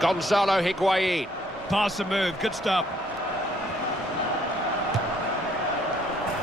Gonzalo Higuain. Pass and move, good stop.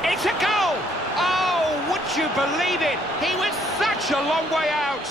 It's a goal! Oh, would you believe it? He was such a long way out.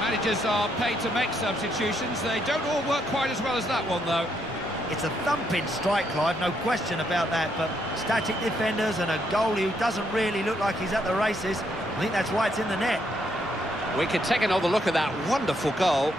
Managers are paid to make substitutions. They don't all work quite as well as that one, though. It's a thumping strike, Clive, no question about that, but static defenders and a goalie who doesn't really look like he's at the races, I think that's why it's in the net. We can take another look at that wonderful goal.